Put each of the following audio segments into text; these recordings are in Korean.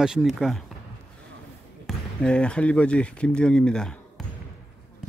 안녕하십니까. 네, 할리버지 김두영입니다.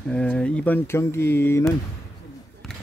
에, 이번 경기는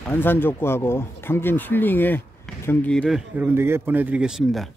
안산족구하고 당진 힐링의 경기를 여러분들에게 보내드리겠습니다.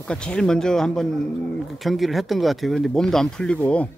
아까 제일 먼저 한번 그 경기를 했던 것 같아요. 그런데 몸도 안 풀리고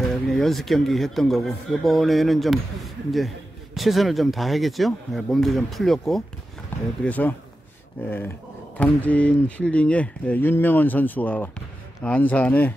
에, 그냥 연습 경기 했던 거고 이번에는 좀 이제 최선을 좀 다하겠죠? 에, 몸도 좀 풀렸고 에, 그래서 에, 당진 힐링의 윤명원 선수와 안산의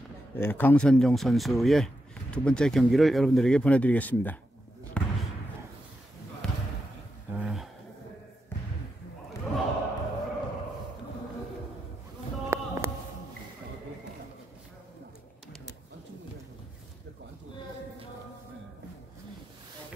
강선종 선수의 두 번째 경기를 여러분들에게 보내드리겠습니다.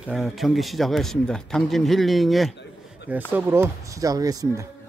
자, 경기 시작하겠습니다. 당진 힐링의 서브로 시작하겠습니다.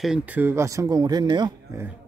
페인트가 성공을 했네요. 예.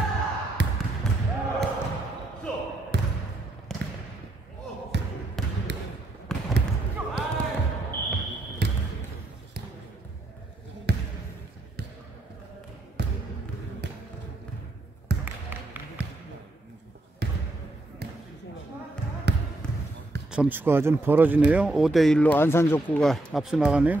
점수가 좀 벌어지네요. 5대1로 안산족구가 앞서 나가네요.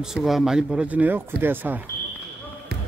점수가 많이 벌어지네요. 9대4.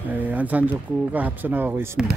예, 안산족구가 앞서 나가고 있습니다.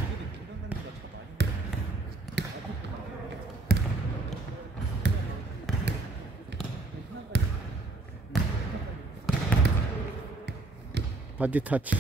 바디 타치.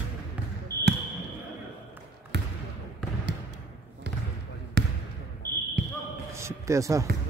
10대4.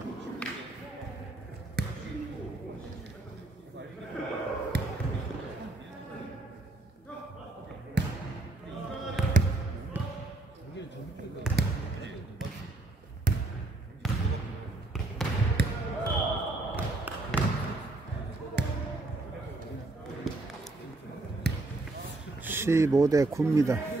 십오 대 9입니다.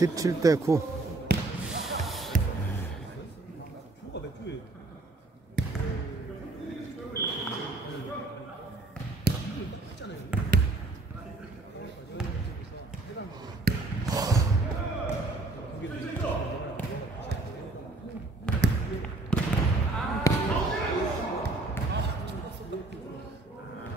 17대 9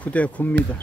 9대 9입니다.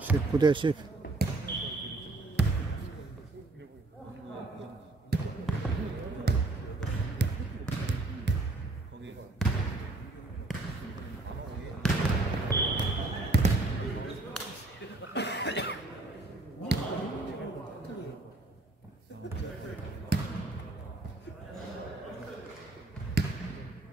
제 9대 10.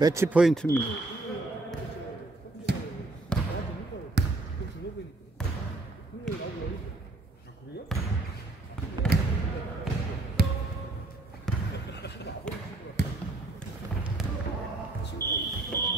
매치 포인트입니다.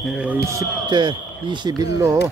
예, 10대 21로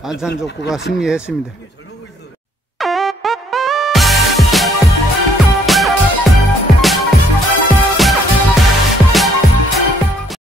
안산족구가 승리했습니다.